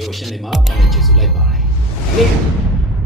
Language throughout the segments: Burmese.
ရေကိုရှင်းနေမှာပြန်လည်ကျေးဇူးလိုက်ပါတယ်ဒီနေ့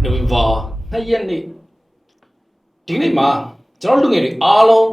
နိုဝင်ဘာ2ရက်နေ့ဒီနေ့မှာကျွန်တော်လူငယ်တွေအားလုံး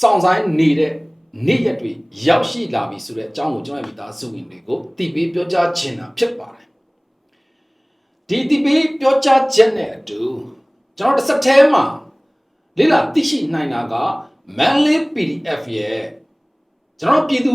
စောင့်ဆိုင်နေတဲ့နေ့ရက်တွေရောက်ရှိလာပြီဆိုတဲ့အကြောင်းကိုကျွန်တော်ရဲ့မိသားစုဝင်တွေကိုတည်ပြီးပြောကြားချင်တာဖြစ်ပါတယ်ဒီတည်ပြီးပြောကြားချက်နဲ့အတူကျွန်တော်တစ်ဆက်တည်းမှာလေ့လာသိရှိနိုင်တာက Manly PDF ရဲ့ကျွန်တော်ပြည်သူ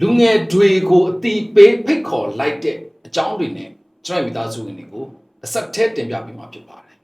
လူငယ်တွေကိုအတိပေးဖိတ်ခေါ်လိုက်တဲ့အကြောင်းတွေနဲ့ကျွန်တော်မိသားစုဝင်တွေကိုအဆက်ထဲတင်ပြပေးမှာဖြစ်ပါတယ်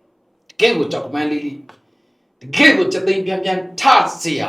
တကယ်ကိုကြောက်ကမန်းလေးလေးတကယ်ကိုစက်သိမ်းပြန်ပြန်ထစေရ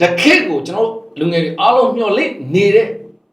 တကယ်ကိုကျွန်တော်လူငယ်တွေအားလုံးမျှော်လင့်နေတဲ့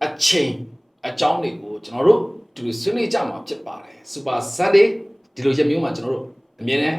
အချိန်အကြောင်းတွေကိုကျွန်တော်တို့ဒီလိုဆွေးနွေးကြမှာဖြစ်ပါတယ်စူပါဆတ်ဒေးဒီလိုရက်မျိုးမှာကျွန်တော်တို့အမြင်နဲ့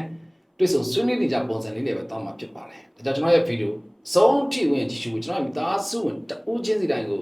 တွေ့ဆုံဆွေးနွေးနေကြပုံစံလေးတွေပဲတောင်းမှာဖြစ်ပါတယ်ဒါကြောင့်ကျွန်တော်ရဲ့ဗီဒီယိုဆုံးထိဝင်ကြည့်ရှုကျွန်တော်မိသားစုဝင်တဦးချင်းစီတိုင်းကို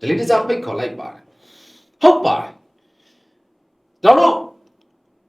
ဒလီတစားပိတ်ခေါ်လိုက်ပါတယ်ဟုတ်ပါတယ်ကျွန်တော်တို့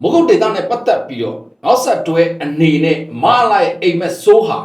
မဂုတ်ဒေတာနဲ့ပတ်သက်ပြီးတော့နောက်ဆက်တွဲအနေနဲ့မလာရဲ့အိမ်မက်ဆိုးဟာ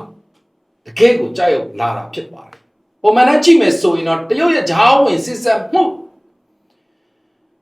တကယ်ကိုကြောက်ရွံ့လာတာဖြစ်ပါတယ်ပုံမှန်နဲ့ကြည့်မယ်ဆိုရင်တော့တရုတ်ရဲ့ဂျားဝင်စစ်ဆက်မှု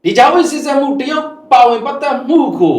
ဒီဂျားဝင်စစ်ဆက်မှုတရုတ်ပါဝင်ပတ်သက်မှုကို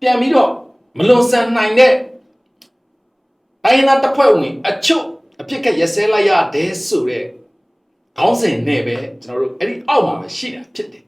ပြန်ပြီးတော့ မလွန်ဆန်နိုင်တဲ့တိုင်းသားတစ်ဖွဲ့ဝင်အချုပ်အဖြစ်ကရက်စဲလိုက်ရတယ်ဆိုတဲ့ခေါင်းစဉ်နဲ့ပဲကျွန်တော်တို့အဲ့ဒီအောက်မှာပဲရှိတာဖြစ်တယ်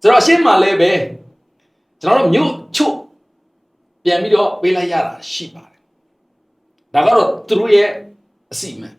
ဆိုတော့အရှင်းမှာလည်းပဲကျွန်တော်တို့မြို့ချုပ်ပြန်ပြီးတော့ပေးလိုက်ရတာရှိပါတယ်ဒါကတော့သူတို့ရဲ့အစီအမံ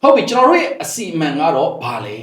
ဟုတ်ပြီကျွန်တော်တို့ရဲ့အစီအမံကတော့ဘာလဲ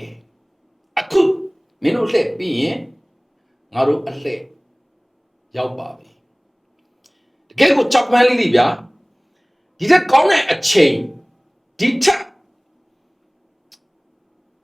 အခုမင်းတို့လှည့်ပြီးရင်ငါတို့အလှည့်ရောက်ပါပြီတ ကယ်ကိုကြောက်ပန်းလေးတွေဗျာဒီတက်ကောင်းတဲ့အချိန်ဒီထက်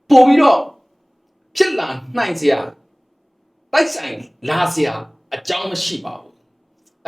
ပို့ပြီးတော့ဖြစ်လာနိုင်စရာတိုက်ဆိုင်လာစရာအကြောင်းမရှိပါဘူး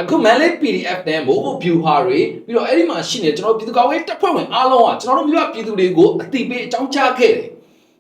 အခု Manly PDF နဲ့ Mobile View ဟာတွေပြီးတော့အဲ့ဒီမှာရှိနေကျွန်တော်ပြည်သူ့ကောင်ရေးတပ်ဖွဲ့ဝင်အားလုံးကကျွန်တော်တို့မြို့ပြည်သူတွေကိုအတိပေးအကြောင်းကြားခဲ့တယ်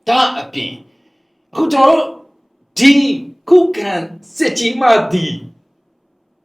ဒါအပြင်အခုကျွန်တော်တို့ဒီခုခံစစ်ကြီးမှဒီ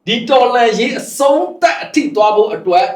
ဒီတော်လန်ရေးအဆုံးသတ်အထိသွားဖို့အတွက်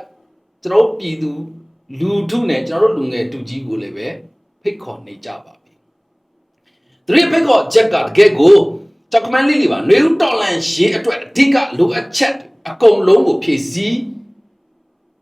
ကျွန်တော်တို့ပြည်သူလူထုနဲ့ကျွန်တော်တို့လူငယ်တူကြီးကိုလည်းပဲဖိတ်ခေါ်နေကြပါပြီသူတို့ရဲ့ဖိတ်ခေါ်ချက်ကတကယ်ကိုကြောက်ကမန်းလေးတွေပါနှွေဦးတော်လန်ရေးအတွက်အဓိကလိုအပ်ချက်အကုန်လုံးကိုဖြည့်ဆည်း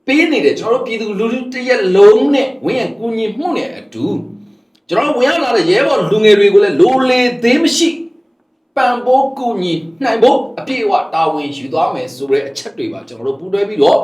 ပေးနေတယ်ကျွန်တော်တို့ပြည်သူလူထုတစ်ရက်လုံးနဲ့ဝင်းရကူညီမှုနဲ့အတူကျွန်တော်တို့ဝင်ရောက်လာတဲ့ရဲဘော်လူငယ်တွေကိုလည်းလိုလေသေးမရှိ ပံပိုးကူညီနိုင်ဖို့အပြည့်အဝတာဝန်ယူသွားမယ်ဆိုတဲ့အချက်တွေပါကျွန်တော်တို့ပူးတွဲပြီးတော့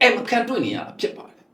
အဲ့မခံတွေ့နေရတာဖြစ်ပါတယ်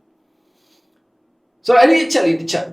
ဆိုတော့အဲ့ဒီအချက်လေးတစ်ချက်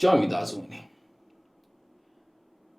ကျွန်တော်မိသားစုနေ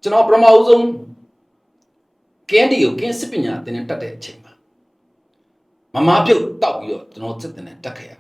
ကျွန်တော်ပထမဦးဆုံးကင်းဒီကိုကင်းစစ်ပညာသင်တဲ့တက်တဲ့အချိန်မှာမမပြုတ်တောက်ပြီးတော့ကျွန်တော်စစ်တင်တဲ့တက်ခဲ့ရ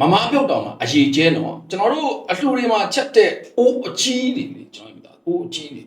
မမပြုတ်တောင်မှာအရေးကျဲတော့ကျွန်တော်တို့အလှူတွေမှာချက်တဲ့အိုးအကြီးတွေလေကျွန်တော်မိသားအိုးအကြီးတွေ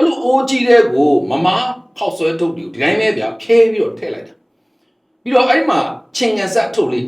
အဲ့လိုအိုးကြီးတဲ့ကိုမမဖောက်ဆွဲထုတ်ပြီးဒီတိုင်းပဲဗျာခဲပြီးတော့ထည့်လိုက်တာပြီးတော့အဲ့ဒီမှာချင်းငံဆက်အထုပ်လေး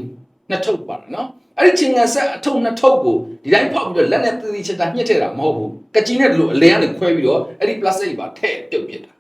နှစ်ထုပ်ပါတယ်နော်အဲ့ဒီချင်းငံဆက်အထုပ်နှစ်ထုပ်ကိုဒီတိုင်းဖောက်ပြီးတော့လက်နဲ့သီးသီးချက်တာညှစ်ထည့်တာမဟုတ်ဘူးကကြီးနဲ့ဒီလိုအလဲကနေခွဲပြီးတော့အဲ့ဒီ plastic ပါထည့်ပြုတ်ပြစ်တာ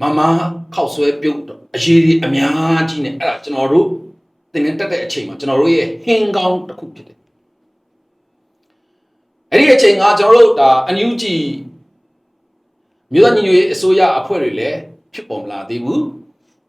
မမခောက်ဆွဲပြုတ်တော့အရေးကြီးအများကြီးနဲ့အဲ့ဒါကျွန်တော်တို့တင်နေတက်တဲ့အချိန်မှာကျွန်တော်တို့ရဲ့ဟင်းကောင်းတစ်ခုဖြစ်တယ် အဲ့ဒီအချိန်ကကျွန်တော်တို့ဒါအန်ယူဂျီမြို့သားညီညွတ်ရေးအစိုးရအဖွဲ့တွေလည်းဖြစ်ပေါ်မလာသေးဘူး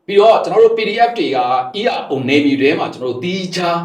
ပြီးတော့ကျွန်တော်တို့ PDF တွေက ERO နေပြည်ထဲမှာကျွန်တော်တို့တီးခြား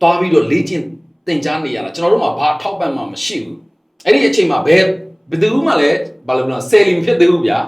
သွားပြီးတော့လေ့ကျင့်သင်ကြားနေရတာကျွန်တော်တို့မှာဘာထောက်ပံ့မှမရှိဘူးအဲ့ဒီအချိန်မှာဘယ်ဘယ်သူမှလည်းဘာလို့လဲဆယ်လီမဖြစ်သေးဘူးဗျာ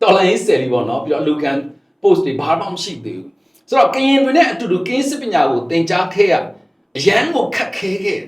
တော်လိုင်းဆယ်လီပေါ့နော်ပြီးတော့လူကန် post တွေဘာမှမရှိသေးဘူးဆိုတော့ကရင်တွေနဲ့အတူတူကင်းစစ်ပညာကိုသင်ကြားခဲ့ရအရန်ကိုခက်ခဲခဲ့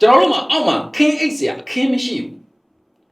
ကျွန်တော်တို့မှာအောက်မှာခင်းအိတ်စရာအခင်းမရှိဘူး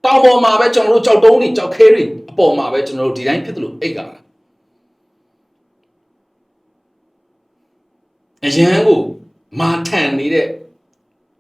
တောင်ပေါ်မှာပဲကျွန်တော်တို့ကြောက်တုံးတွေကြောက်ခဲတွေအပေါ်မှာပဲကျွန်တော်တို့ဒီတိုင်းဖြစ်သလိုအိတ်ကြတာအရန်ကိုမာထန်နေတဲ့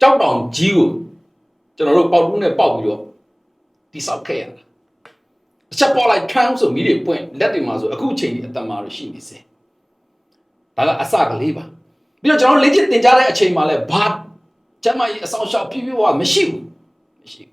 ကြောက်တောင်ကြီးကိုကျွန်တော်တို့ပေါက်တူးနဲ့ပေါက်ပြီးတော့တိဆောက်ခဲ့ရတာအချက်ပေါ်လိုက်ထမ်းဆိုမိတွေပွင့်လက်တွေမှာဆိုအခုချိန်ကြီးအတမာတွေရှိနေစေဒါကအစကလေးပါပြီးတော့ကျွန်တော်လေ့ကျင့်သင်ကြားတဲ့အချိန်မှာလည်းဘာ ကျမကြီးအဆောင်ရှောက်ပြပြဝမရှိဘူးမရှိဘူး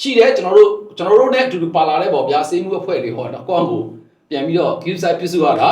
ရှိတယ်ကျွန်တော်တို့ကျွန်တော်တို့နဲ့အတူတူပါလာတဲ့ပေါ့ဗျာစေးမှုအဖွဲ့တွေဟောတော့ကောင်းကိုပြန်ပြီးတော့ queue site ပြုစုရတာ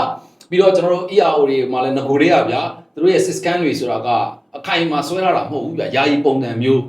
ပြီးတော့ကျွန်တော်တို့ ERO တွေမှာလည်းငကိုတွေကဗျာသူတို့ရဲ့ sys scan တွေဆိုတာကအခိုင်အမာဆွဲရတာမဟုတ်ဘူးဗျာယာယီပုံစံမျိုး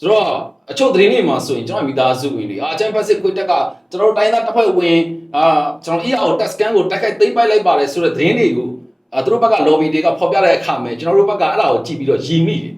ဆိုတော့အချို့သတင်းတွေမှာဆိုရင်ကျွန်တော်မိသားစုဝင်တွေအာချမ်ပစ်စစ်ခွေတက်ကကျွန်တော်တို့တိုင်းသားတစ်ဖွဲ့ဝင်အာကျွန်တော် EAO test scan ကိုတက်ခိုက်သိမ်းပိုက်လိုက်ပါတယ်ဆိုတဲ့သတင်းတွေကိုအာသူတို့ဘက်က lobby တွေကဖော်ပြတဲ့အခါမှာကျွန်တော်တို့ဘက်ကအဲ့ဒါကိုကြည့်ပြီးတော့ယီမိတယ်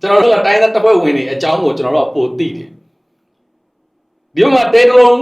ကျွန်တော်တို့ကတိုင်းသားတစ်ဖွဲ့ဝင်တွေအကြောင်းကိုကျွန်တော်တို့ကပိုသိတယ်ဒီမှာတဲကလုံး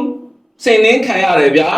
စင်နှင်းခံရတယ်ဗျာ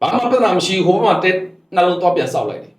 ဘာမှပြဿနာမရှိဘူးဟိုဘက်မှာတဲနှလုံးသွားပြန်ဆောက်လိုက်တယ်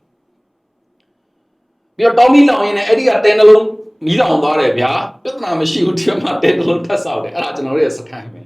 ပြီးတော့တောင်းမီလောင်ရင်လည်းအဲ့ဒီကတဲနှလုံးမီးလောင်သွားတယ်ဗျာပြဿနာမရှိဘူးဒီဘက်မှာတဲနှလုံးထပ်ဆောက်တယ်အဲ့ဒါကျွန်တော်တို့ရဲ့စကန်ပဲ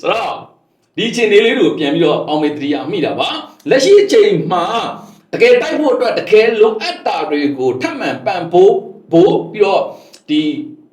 ဆိုတော့ဒီအချိန်လေးလေးတွေကိုပြန်ပြီးတော့အောင်မေတ္တရာမိတာပါလက်ရှိအချိန်မှာ တကယ်တိုက်ဖို့အတွက်တကယ်လိုအပ်တာတွေကိုထပ်မံပံ့ပိုးဖို့ပြီးတော့ဒီ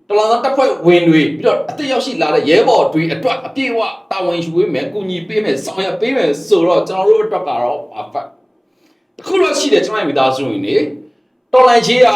တလန်တပ်ဖွဲ့ဝင်တွေပြီးတော့အသက်ရောက်ရှိလာတဲ့ရဲဘော်တွေအတွက်အပြည့်အဝတာဝန်ယူပေးမယ်၊ကူညီပေးမယ်၊ဆောင်ရွက်ပေးမယ်ဆိုတော့ကျွန်တော်တို့အတွက်ကတော့ perfect တခုတော့ရှိတယ်ကျွန်တော်ရဲ့မိသားစုဝင်တွေတော်လိုင်းချေးက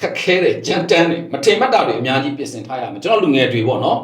ခက်ခဲတယ်ကြမ်းတမ်းတယ်မထင်မှတ်တာတွေအများကြီးပြင်ဆင်ထားရမယ်ကျွန်တော်လူငယ်တွေပေါ့နော်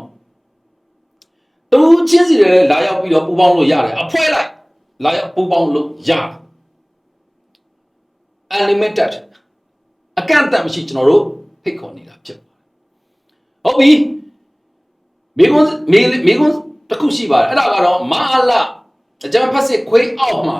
တူချင်းစီတွေလည်းလာရောက်ပြီးတော့ပူပေါင်းလို့ရတယ်အဖွဲလိုက်လာရောက်ပူပေါင်းလို့ရတယ် unlimited အကန့်အသတ်မရှိကျွန်တော်တို့ဖိတ်ခေါ်နေတာဖြစ်ပါတယ်ဟုတ်ပြီမိကွန်းမိမိကွန်းတစ်ခုရှိပါတယ်အဲ့ဒါကတော့မာလာအကြံဖတ်စစ်ခွေးအောက်မှာ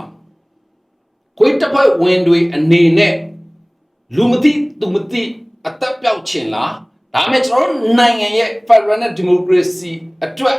ခွေးတစ်ဖက်ဝင်တွေအနေနဲ့လူမသိသူမသိအသက်ပြောက်ချင်လားဒါမဲ့ကျွန်တော်တို့နိုင်ငံရဲ့ Federal နဲ့ Democracy အတွက်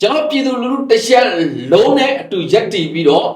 ကျွန်တော်ပြည်သူလူထုတရှက်လုံးနဲ့အတူရက်တည်ပြီးတော့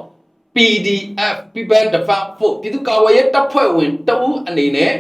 PDF People Defense Force ပြည်သူ့ကာကွယ်ရေးတပ်ဖွဲ့ဝင်တဦးအနေနဲ့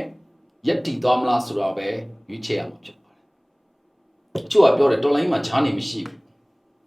ရက်တည်သွားမလားဆိုတော့ပဲရွေးချယ်ရမှာဖြစ်ပါတယ်။အချို့ကပြောတယ်တော်လိုင်းမှာဂျားနေမရှိဘူး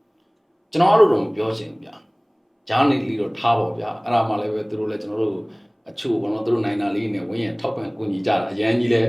။ကျွန်တော်အဲ့လိုတော့မပြောချင်ဘူးဗျာ။ဂျားနေလီတော့ထားပါဗျာ။အဲ့ဒါမှလည်းပဲသူတို့လည်းကျွန်တော်တို့အချို့ဘောနော်သူတို့နိုင်တာလေးနဲ့ဝင်းရထောက်ပံ့ကူညီကြတာအရန်ကြီးလဲ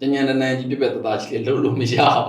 ညဉ့်ညံတန်းတန်းကြီးပြပြတသားကြီးလှုပ်လို့မရဘူး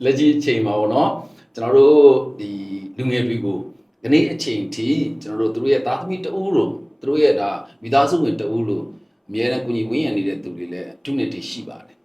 ။လက်ကြီးအချိန်မှာပေါ့နော်။ကျွန်တော်တို့ဒီလူငယ်တွေကို ဒီနေ့အချိန်ထိကျွန်တော်တို့သူတို့ရဲ့သားသမီးတဦးတို့သူတို့ရဲ့ဒါမိသားစုဝင်တဦးတို့အများနဲ့ကိုကြီးဝင်းရံနေတဲ့သူတွေလည်း opportunity ရှိပါတယ်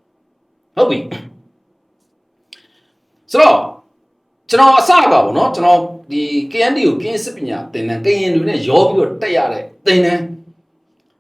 ဟုတ်ပြီဆိုတော့ကျွန်တော်အစကပါဗောနော်ကျွန်တော်ဒီ KND ကိုကင်းစစ်ပညာသင်တန်းကရင်တွေနဲ့ရောပြီးတော့တက်ရတဲ့သင်တန်း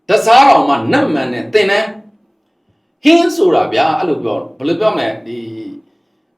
တစားတော်မှာနတ်မှန်တဲ့သင်တန်းဟင်းဆိုတာဗျာအဲ့လိုပြောဘယ်လိုပြောမလဲဒီ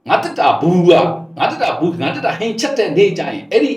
ငါတတာဘူးကငါတတာဘူးငါတတာဟင်းချက်တဲ့နေကြရင်အဲ့ဒီ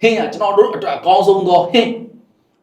ဟင်းကကျွန်တော်တို့အတွက်အကောင်းဆုံးသောဟင်း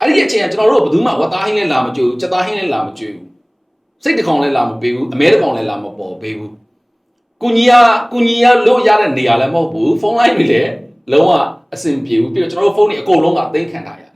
အဲ့ဒီအချိန်ကကျွန်တော်တို့ဘယ်သူမှဝတ်သားဟင်းလည်းလာမကြွဘူးချက်သားဟင်းလည်းလာမကြွဘူးစိတ်တကောင်လည်းလာမပေးဘူးအမဲတကောင်လည်းလာမပေါ်ပေးဘူးကုညီယာကုညီယာလို့ရတဲ့နေရာလည်းမဟုတ်ဘူးဖုန်းလိုင်းတွေလည်းလုံးဝအဆင်ပြေဘူးပြီးတော့ကျွန်တော်တို့ဖုန်းတွေအကုန်လုံးကသိမ်းခံထားရတယ်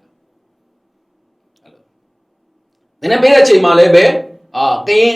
အဲ့လိုနည်းနည်းပေးတဲ့ချိန်မှာလည်းပဲအာကရင်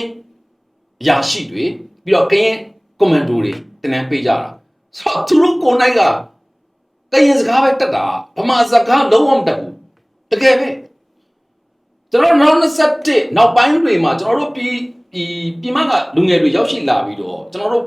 အရာရှိတွေပြီးတော့ကရင်ကွန်မန်ဒိုတွေတင်နန်းပေးကြတာဆိုတော့သူတို့ကိုယ်နိုင်က ကရင်စကားပဲတက်တာဗမာစကားလုံးဝမတက်ဘူးတကယ်ပဲကျွန်တော်နောက်27နောက်ပိုင်းတွေမှာကျွန်တော်တို့ပြည်ဒီပြည်မကလူငယ်တွေရောက်ရှိလာပြီးတော့ကျွန်တော်တို့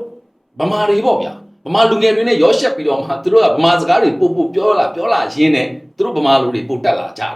ဗမာတွေပေါ့ဗျာဗမာလူငယ်တွေနဲ့ရောရှက်ပြီးတော့မှသူတို့ကဗမာစကားတွေပို့ပို့ပြောလာပြောလာရင်းနဲ့သူတို့ဗမာလူတွေပို့တက်လာကြတာ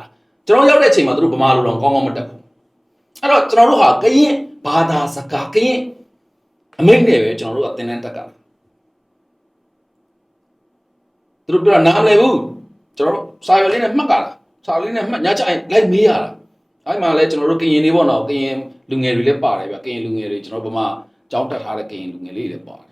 ကျွန်တော်ရောက်တဲ့အချိန်မှာသူတို့ဗမာလူတော့ကောင်းကောင်းမတက်ဘူးအဲ့တော့ကျွန်တော်တို့ဟာကရင်ဘာသာစကားကရင်အမိန့်နဲ့ပဲကျွန်တော်တို့ကသင်တန်းတက်ကြတာသူ တို့ပြောတာနားမလည်ဘူးကျွန်တော်တို့စာရွက်လေးနဲ့မှတ်ကြတာစာလေးနဲ့မှတ်ညချင်လိုက်မေးရတာအဲ့မှာလဲကျွန်တော်တို့ကရင်လေးပေါ့နော်ကရင်လူငယ်တွေလည်းပါတယ်ဗျကရင်လူငယ်တွေကျွန်တော်ဗမာကျောင်းတက်ထားတဲ့ကရင်လူငယ်လေးတွေလည်းပါတယ်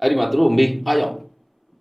အဲ့ဒီမှာသူတို့မေးအားရောက်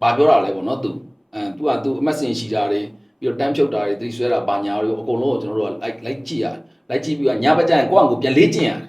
ဘာပြောတာလဲပေါ့နော်သူအဲသူကသူအမတ်စင်ရှိတာတွေပြီးတော့တန်းဖြုတ်တာတွေသတိဆွဲတာဘာညာတွေအကုန်လုံးကိုကျွန်တော်တို့ကလိုက်လိုက်ကြည့်ရတယ်လိုက်ကြည့်ပြီးတော့ညဘက်ကျရင်ကိုယ့်အကိုပြန်လေးကျင်ရတယ်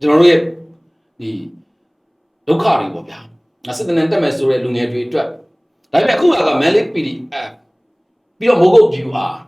ကျွန်တော်တို့ရဲ့ဒီဒုက္ခတွေပေါ့ဗျာ စစ်တနန်တက်မယ်ဆိုတဲ့လူငယ်တွေအတွက်ဒါပေမဲ့အခုက Malik PDF ပြီးတော့မိုးကုတ် view အား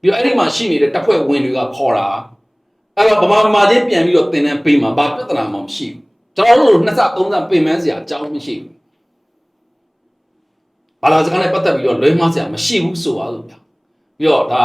ပြီးတော့အဲ့ဒီမှာရှိနေတဲ့တပ်ဖွဲ့ဝင်တွေကခေါ်တာအဲ့တော့ဗမာဗမာချင်းပြန်ပြီးတော့သင်တန်းပေးမှာဘာပြဿနာမှမရှိဘူးကျွန်တော်တို့နှစ်ဆသုံးဆပင်မန်းစရာအကြောင်းမရှိဘူးဘာသာစကားနဲ့ပတ်သက်ပြီးတော့လွဲမှားစရာမရှိဘူးဆိုပါလို့ဗျာပြီးတော့ဒါ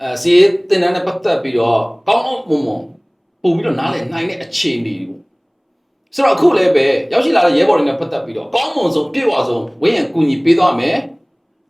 အဲစီးသင်တန်းနဲ့ပတ်သက်ပြီးတော့ကောင်းအောင်မုံမုံပို့ပြီးတော့နားလည်နိုင်တဲ့အခြေအနေတွေ ဆိုတော့အခုလည်းပဲရောက်ရှိလာတဲ့ရဲဘော်တွေနဲ့ပတ်သက်ပြီးတော့ကောင်းမွန်ဆုံးပြည့်ဝဆုံးဝင်းရံကူညီပေးသွားမယ်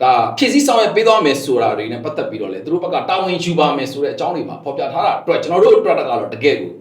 ဒါဖြည့်ဆည်းဆောင်ရွက်ပေးသွားမယ်ဆိုတာတွေနဲ့ပတ်သက်ပြီးတော့လေသူတို့ဘက်ကတာဝန်ယူပါမယ်ဆိုတဲ့အကြောင်းတွေမှာဖော်ပြထားတာအတွက်ကျွန်တော်တို့အတွက်ကတော့တကယ်ကို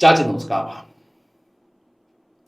ကြားချင်တဲ့စကားပါ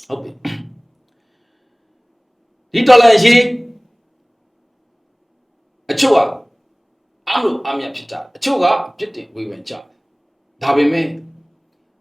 ဟုတ်ပြီဒီဒေါ်လာရှိအချို့ကအမလို့အမြတ်ဖြစ်ကြတယ်အချို့ကအပြစ်တင်ဝေဖန်ကြတယ်ဒါပေမဲ့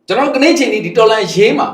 ကျွန်တော်ကနေချိန်ဒီဒီတော်လန်ရေးမှာ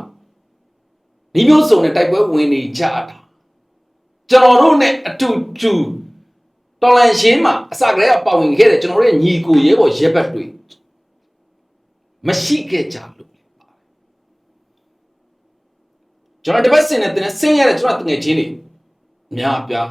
ဒီမျိုးစုံနဲ့တိုက်ပွဲဝင်နေကြတာကျွန်တော်တို့ ਨੇ အတူတူတော်လန်ရေးမှာအစကတည်းကပါဝင်ခဲ့တဲ့ကျွန်တော်တို့ရဲ့ညီကိုရဲဘော်ရဲဘက်တွေမရှိခဲ့ကြလို့ကျွန်တော်တပတ်စင်နဲ့တင်ဆင်းရတဲ့ကျွန်တော်တငယ်ချင်းတွေအများအပြား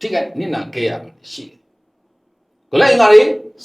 ထိကနင့်နာခဲ့ရတာရှိတယ်။ကိုလည်းငါတွေ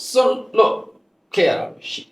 စွန့်လို့ ခဲ့ရတာရှိတယ်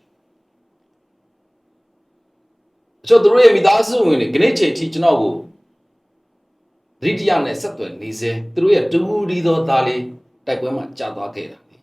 ။ကျွန်တော်တို့ရဲ့မိသားစုဝင်တွေခနေ့ချိန်ထိကျွန်တော်ကိုသတိတရားနဲ့ဆက်သွယ်နေစေသူတို့ရဲ့တူဒီသောသားလေးတိုက်ပွဲမှာကြာသွားခဲ့တာလေ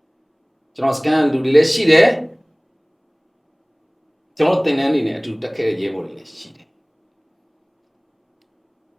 ။ကျွန်တော်စကန်လူတွေလည်းရှိတယ်။ကျွန်တော်တင်တန်းနေနဲ့အတူတက်ခဲ့တဲ့ရဲဘော်တွေလည်းရှိတယ်။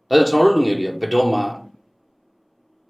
ဒါကြောင့်ကျွန်တော်တို့လူငယ်တွေကဘယ်တော့မှ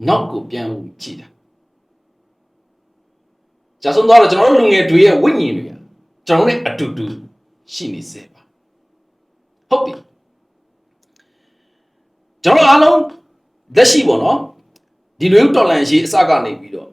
နောက်ကိုပြန်ဦးကြည့်တာ။ ကြာဆုံးသွားတော့ကျွန်တော်တို့လူငယ်တွေရဲ့ဝိညာဉ်တွေကကျွန်တော်တို့နဲ့အတူတူရှိနေစေပါ။ဟုတ်ပြီ။ကျွန်တော်အားလုံးလက်ရှိပေါ့နော်ဒီလူတော်လန်ရှိအစကနေပြီးတော့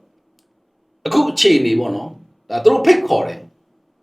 အခုအခြေအနေပေါ့နော်ဒါသူတို့ဖိတ်ခေါ်တယ်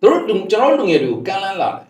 သူတို့လူကျွန်တော်တို့လူငယ်တွေကိုကမ်းလှမ်းလာတယ်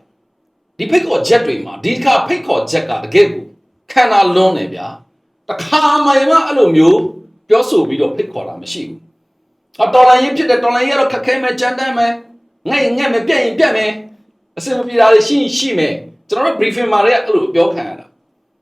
ဒီဖိတ်ခေါ်ချက်တွေမှာဒီတစ်ခါဖိတ်ခေါ်ချက်ကတကယ်ကိုခန္ဓာလွန်းတယ်ဗျာတခါမှမှအဲ့လိုမျိုးပြောဆိုပြီးတော့ဖိတ်ခေါ်တာမရှိဘူး အတော်လိုင်းရင်ဖြစ်တယ်တော်လိုင်းရင်ကတော့ခက်ခဲမယ်ကြမ်းတမ်းမယ်ငဲ့ငဲ့မယ်ပြက်ရင်ပြက်မယ်အစင်မပြေတာတွေရှိရင်ရှိမယ်ကျွန်တော်တို့ briefing မှာလည်းအဲ့လိုပြောခံရတာ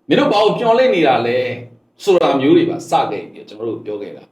မင်းတို့ဘာလို့ပြောင်းလဲနေတာလဲဆိုတာမျိုးတွေပါစခဲ့ပြီးကျွန်တော်တို့ပြောခဲ့တာ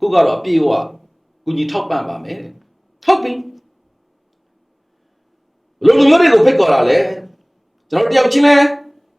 ခုကတော့အပြေးဝကူညီထောက်ပံ့ပါမယ်တဲ့ဟုတ်ပြီဘယ်လိုလူမျိုးတွေကိုဖိတ်ခေါ်တာလဲကျွန်တော်တို့တယောက်ချင်းလဲ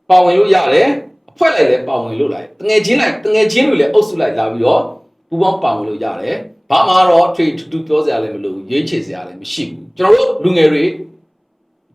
ပါဝင်လို့ရတယ်အ ဖွဲ့လိုက်လဲပါဝင်လို့လိုက်တငယ်ချင်းလိုက်တငယ်ချင်းတွေလည်းအုပ်စုလိုက်လာပြီးတော့ပူပေါင်းပါဝင်လို့ရတယ်ဘာမှတော့ trade တူတူပြောစရာလည်းမလိုဘူးရွေးချယ်စရာလည်းမရှိဘူးကျွန်တော်တို့လူငယ်တွေ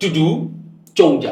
တူတူကြုံကြ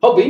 ဟုတ်ပြီ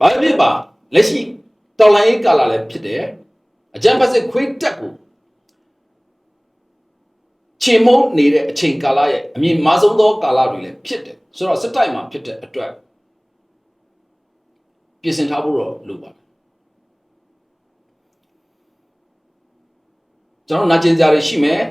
ဘာဖြစ်ပါလက်ရှိတော်လိုင်းရေးကာလလည်းဖြစ်တယ်အကြံဖက်စစ်ခွေးတက်ကိုချေမုံနေတဲ့အချိန်ကာလရဲ့အမြင့်မားဆုံးသောကာလတွေလည်းဖြစ်တယ်ဆိုတော့စစ်တိုက်မှာဖြစ်တဲ့အတွက် ပြင်ဆင်ထားဖို့တော့လိုပါတယ်ကျွန်တော်နာကျင်ကြရရှိမယ်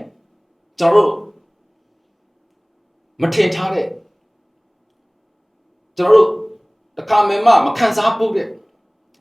ကျွန်တော်တို့မထင်ထားတဲ့ကျွန်တော်တို့တခါမှမမခံစားဖို့တဲ့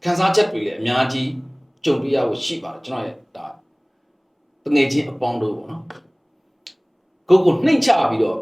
ခံစားချက်တွေလည်းအများကြီးကြုံတွေ့ရဖို့ရှိပါတယ်ကျွန်တော်ရဲ့ဒါတငယ်ချင်းအပေါင်းတို့ပေါ့နော်ကိုကိုနှိမ့်ချပြီးတော့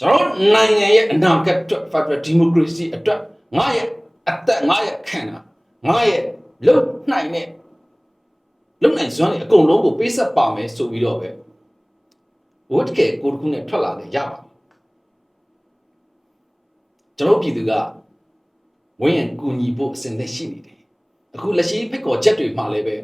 ကျွန်တော်နိုင်ငံရဲ့အနာဂတ်အတွက် Federal Democracy အတွက်ငါရဲ့ အသက်ငါရဲ့ခံတာငါရဲ့လုံနိုင်တဲ့လုံနိုင်စွမ်းတွေအကုန်လုံးကိုပေးဆက်ပါမယ်ဆိုပြီးတော့ပဲဝတ်ကဲကိုတခုနဲ့ထွက်လာတယ်ရပါကျွန်တော်ပြည်သူကဝင်းရန်ကူညီဖို့အစဉ်သက်ရှိနေတယ်အခုလက်ရှိဖိတ်ခေါ်ချက်တွေမှလည်းပဲ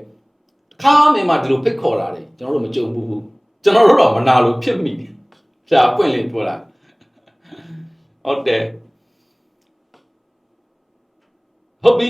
ခါမင်းမှဒီလိုဖိတ်ခေါ်တာတွေကျွန်တော်တို့မကြုံဘူးကျွန်တော်တို့တော့မနာလို့ဖြစ်မိတယ်ရှားပွင့်လင်းပြောတာဟုတ်တယ် ဟုတ်ပြီ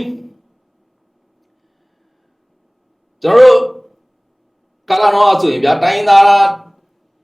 ကျွန်တော်တို့ကာလာနောဆိုရင်ဗျာတိုင်းသား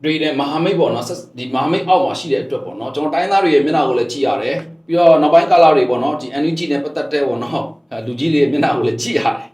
တွေနဲ့မဟာမိတ်ပေါ့နော်ဒီမဟာမိတ်အောက်မှာရှိတဲ့အတွက်ပေါ့နော်ကျွန်တော်တိုင်းသားတွေရဲ့မျက်နှာကိုလည်းကြည့်ရတယ်ပြီးတော့နောက်ပိုင်းကာလာတွေပေါ့နော်ဒီ NUG နဲ့ပတ်သက်တဲ့ပေါ့နော်လူကြီးတွေရဲ့မျက်နှာကိုလည်းကြည့်ရတယ်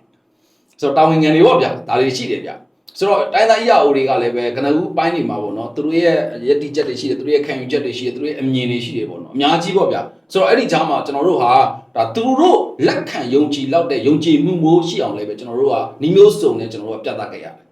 ဆိုတော့တာဝန်ခံတွေပေါ့ဗျာဒါတွေရှိတယ်ဗျာ ဆိုတော့တိုင်းသား EAO တွေကလည်းပဲကနဦးပိုင်းနေမှာပေါ့နော်သူတို့ရဲ့ရည်တည်ချက်တွေရှိတယ်သူတို့ရဲ့ခံယူချက်တွေရှိတယ်သူတို့ရဲ့အမြင်တွေရှိတယ်ပေါ့နော်အများကြီးပေါ့ဗျာဆိုတော့အဲ့ဒီကြားမှာကျွန်တော်တို့ဟာဒါသူတို့လက်ခံယုံကြည်လောက်တဲ့ယုံကြည်မှုမျိုးရှိအောင်လည်းပဲကျွန်တော်တို့ကနှီးမျိုးစုံနဲ့ကျွန်တော်တို့ကပြသခဲ့ရတယ်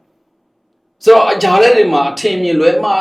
ဆိုတော့အကြားထဲတွေမှာအထင်မြင်လွဲမှာ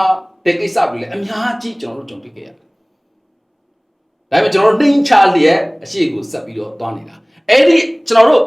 တဲ့ကိစ္စတွေလည်းအများကြီးကျွန်တော်တို့ကြုံတွေ့ခဲ့ရတယ်ဒါပေမဲ့ကျွန်တော်တို့နှိမ်ချလျက်အရှိကိုဆက်ပြီးတော့တွားနေတာအဲ့ဒီကျွန်တော်တို့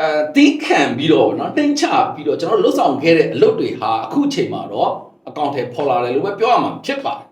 အဲတီးခံပြီးတော့เนาะနှိမ်ချပြီးတော့ကျွန်တော်တို့လှုပ်ဆောင်ခဲ့တဲ့အလုပ်တွေဟာအခုချိန်မှာတော့အကောင့်ထဲပေါ်လာတယ်လို့ပဲပြောရမှာဖြစ်ပါတယ်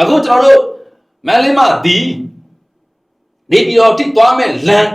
အခုကျွန်တော်တို့မန်လေးမဒီနေပြီးတော့ထိသွားမဲ့လမ်း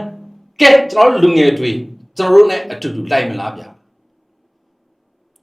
ကဲကျွန်တော်တို့လူငယ်တွေကျွန်တော်တို့ ਨੇ အတူတူလိုက်မလားဗျာ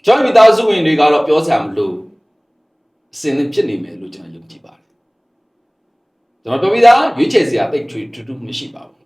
ကျွန်တော်မိသားစုဝင်တွေကတော့ပြောစရာမလိုအစင်းနဲ့ဖြစ်နေမယ်လို့ကျွန်တော်ယုံကြည်ပါတယ်ကျွန်တော်ပြောပြီးသားရွေးချယ်စရာတိတ်ထွေထူးထူးမရှိပါဘူး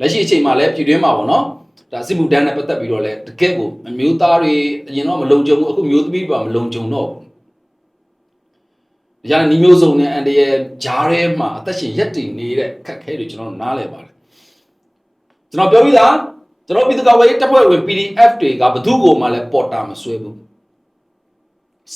လက်ရှိအချိန်မှာလည်းပြည်တွင်းမှာပေါ့နော်ဒါစစ်မှုတန်းနဲ့ပတ်သက်ပြီးတော့လည်းတကယ့်ကိုအမျိုးသားတွေအရင်တော့မလုံခြုံဘူးအခုမျိုးသမီးတွေပါမလုံခြုံတော့ဘူးအရာနီမျိုးစုံနဲ့အန်တရဲ့ဂျားထဲမှာအသက်ရှင်ရက်တည်နေတဲ့ခက်ခဲတွေကျွန်တော်တို့နားလည်ပါတယ်ကျွန်တော်ပြောပြီးသားကျွန်တော်ပြည်သူ့ကာကွယ်ရေးတပ်ဖွဲ့ဝင် PDF တွေကဘသူ့ကိုမှလည်းပေါ်တာမဆွဲဘူး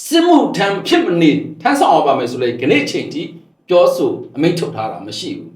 စစ်မှုထမ်းဖြစ်မနေထမ်းဆောင်ရပါမယ်ဆိုလေခနေ့ချိန်ထိပြောဆိုအမိန့်ထုတ်ထားတာမရှိဘူး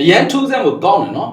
အရန်ထူးဆန်းကိုကောင်းတယ်နော်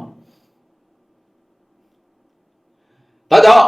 ဒါကြောင့်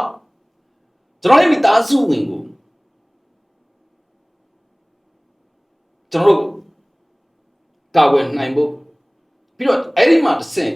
ကျွန်တော်ရဲ့မိသားစုဝင်ကိုကျွန်တော်တို့ကာကွယ်နိုင်ဖို့ပြီးတော့အဲ့ဒီမှာတစ်ဆင့်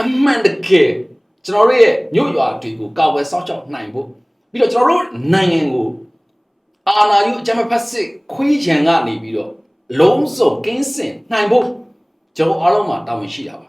အမှန်တကယ်ကျွန်တော်တို့ရဲ့မြို့ရွာတွေကိုကာကွယ်စောင့်ရှောက်နိုင်ဖို့ပြီးတော့ကျွန်တော်တို့နိုင်ငံကိုအာဏာယူအကြမ်းဖက်စစ်ခွေးရန်ကနေပြီးတော့လုံးစုံကင်းစင်နိုင်ဖို့ကျွန်တော်အားလုံးမှာတာဝန်ရှိတာပါ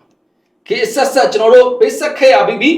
ခေတ်ဆက်ဆက်ကျွန်တော်တို့ပိတ်ဆက်ခဲ့ရပြီးပြီ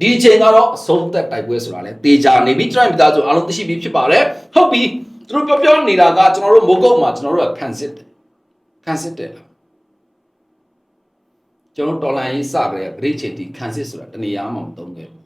ဒီအချိန်ကတော့အဆုံးသက်တိုက်ပွဲဆိုတာလဲတေချာနေပြီကျွန်တော်မိသားစုအားလုံးသိရှိပြီးဖြစ်ပါတယ်ဟုတ်ပြီသူတို့ပြောပြောနေတာကကျွန်တော်တို့မိုးကုတ်မှာကျွန်တော်တို့ကခံစစ်တယ်ခံစစ်တယ်လားကျွန်တော်တော်လိုင်းရေးစကြတဲ့ဂရိတ်ချိန်ဒီခံစစ်ဆိုတာတနေရာမှမသုံးခဲ့ဘူး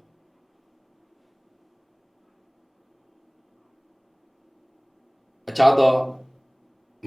အခြားသော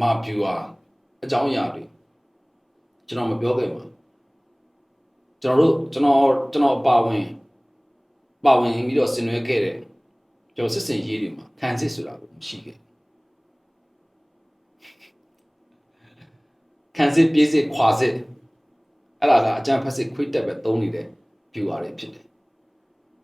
မာဖြူဟာအကြောင်းအရာတွေကျွန်တော်မပြောခဲ့ပါကျွန်တော်တို့ကျွန်တော်ကျွန်တော်ပါဝင် ပါဝင်ပြီးတော့ဆင်နွှဲခဲ့တဲ့ကျွန်တော်စစ်စင်ရေးတွေမှာခံစစ်ဆိုတာကိုမရှိခဲ့ခံစစ်ပြေးစစ်ခွာစစ်အဲ့ဒါကအကြံဖက်စစ်ခွေးတက်ပဲသုံးနေတဲ့ viewer တွေဖြစ်တယ်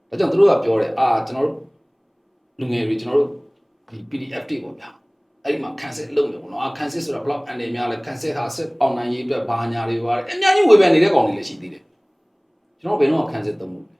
ဒါကြောင့်သူတို့ကပြောတယ်အာကျွန်တော်တို့လူငယ်တွေကျွန်တော်တို့ဒီ PDF တွေပေါ့ဗျာအဲ့ဒီမှာခံစစ်လုပ်နေပေါ့နော်အာခံစစ်ဆိုတာဘလောက်အနေများလဲခံစစ်ဟာစစ်အောင်နိုင်ရေးအတွက်ဘာညာတွေပါတယ်အများကြီးဝေဖန်နေတဲ့ကောင်တွေလည်းရှိသေးတယ်ကျွန်တော်ဘယ်တော့ခံစစ်သုံးမှုလဲဟုတ်ပြီ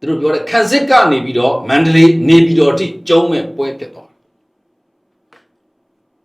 သူတို့ပြောတယ်ခံစစ်ကနေပြီးတော့မန္တလေးနေပြီးတော့အထိကျုံးမဲ့ပွဲဖြစ်သွားတ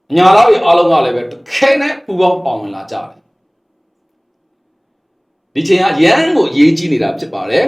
ယ်ညာသားတွေအားလုံးကလည်းပဲတခဲနဲ့ပူပေါင်းပါဝင်လာကြတယ်ဒီချိန်ကရန်ကိုရေးကြီးနေတာဖြစ်ပါတယ်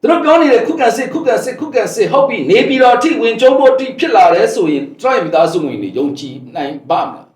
သူတို့ပြောနေတဲ့ခုကန်စစ်ခုကန်စစ်ခုကန်စစ်ဟုတ်ပြီနေပြီးတော့အထိဝင်ကျုံးဖို့အထိဖြစ်လာတယ်ဆိုရင်တွိုင်းမိသားစုဝင်တွေယုံကြည်နိုင်ပါမလား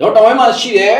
တော့တဝိုင်းမှာရှိတယ်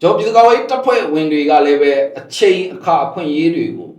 ကျော်ပြည်သူ့ကာကွယ်ရေးတပ်ဖွဲ့ဝင်တွေကလည်းပဲအချိန်အခါအခွင့်အရေးတွေကို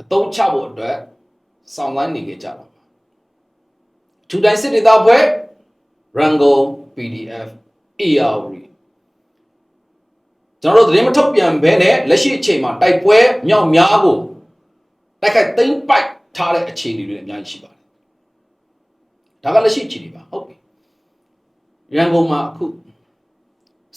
အသုံးချဖို့အတွက်စောင့်ဆိုင်းနေကြကြတာပါထူတိုင်းစစ်ဒေသဖွဲ့ Rango PDF ARV ကျွန်တော်တို့သတင်းမထုတ်ပြန်ဘဲနဲ့လက်ရှိအချိန်မှာတိုက်ပွဲမြောက်များကိုတိုက်ခိုက်သိမ်းပိုက်ထားတဲ့အခြေအနေတွေလည်းအများကြီးရှိပါတယ်ဒါကလက်ရှိအခြေအနေပါဟုတ်ပြီရန်ကုန်မှာအခု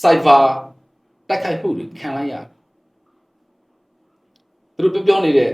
စိုက်ဖာ တိုက်ခိုက်မှုတွေခံလိုက်ရတယ်သူတို့ပြောပြောနေတဲ့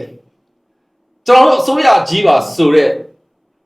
ကျွန်တော်တို့အစိုးရကြီးပါဆိုတဲ့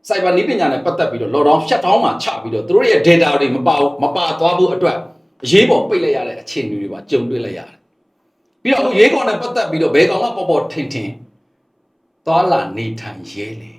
စိုက်ဘာနည်းပညာနဲ့ပတ်သက်ပြီးတော့ lockdown shut down မှာချပြီးတော့သူတို့ရဲ့ data တွေမပါဘူးမပါသွားဖို့အတွက်အရေးပေါ်ပိတ်လိုက်ရတဲ့အခြေအနေတွေပါကြုံတွေ့လိုက်ရတယ်ပြီးတော့ရေးကောင်နဲ့ပတ်သက်ပြီးတော့ဘယ်ကောင်ကပေါ်ပေါ်ထင်ထင်သွားလာနေထိုင်ရဲလေ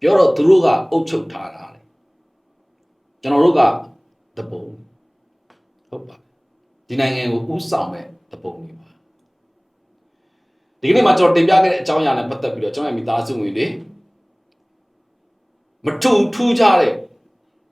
ပြောတော့သူတို့ကအုပ်ချုပ်ထားတာလေကျွန်တော်တို့ကတပုံဟုတ်ပါ ဒီနိုင်ငံကိုဥဆောင်မဲ့တပုံတွေပါဒီကနေ့မှာကျွန်တော်တင်ပြခဲ့တဲ့အကြောင်းအရာနဲ့ပတ်သက်ပြီးတော့ကျွန်တော်ရဲ့မိသားစုဝင်တွေမထူထူးကြတဲ့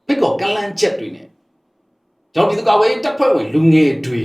ဖိတ်ကောကလန်းချက်တွေနဲ့ကျွန်တော်ဒီကဝေးတက်ဖွဲ့ဝင်လူငယ်တွေ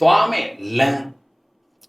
သွားမဲ့လမ်း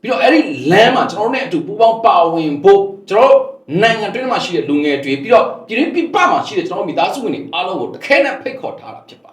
ပြီးတော့အဲ့ဒီလမ်းမှာကျွန်တော်တို့ ਨੇ အတူပူးပေါင်းပါဝင်ဖို့ကျွန်တော်နိုင်ငံတွင်းမှာရှိတဲ့လူငယ်တွေပြီးတော့ပြည်တွင်းပြည်ပမှာရှိတဲ့ကျွန်တော်မိသားစုဝင်တွေအားလုံးကိုတစ်ခဲနဲ့ဖိတ်ခေါ်ထားတာဖြစ်ပါ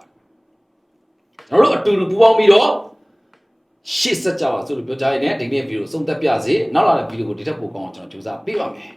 တယ် ကျွန်တော်တို့အတူတူပူးပေါင်းပြီးတော့ရှေ့ဆက်ကြပါဆိုလို့ပြောကြရတဲ့ဒီနေ့ဗီဒီယိုဆုံးသက်ပြစေနောက်လာတဲ့ဗီဒီယိုကိုဒီထက်ပိုကောင်းအောင်ကျွန်တော်ကြိုးစားပေးပါမယ်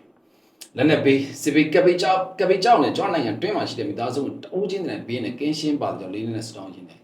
လက်နဲ့ပေးစပိကပိကြောက်ကပိကြောက်နဲ့ကျွန်တော်နိုင်ငံတွင်းမှာရှိတဲ့မိသားစုဝင်တအုပ်ချင်းတဲ့ဘေးနဲ့ကင်းရှင်းပါကြောင့်လေးလေးနဲ့စတောင်းခြင်းနဲ့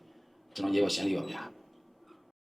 ကျွန်တော်ရေဝရှင်းလေးပါဗျာ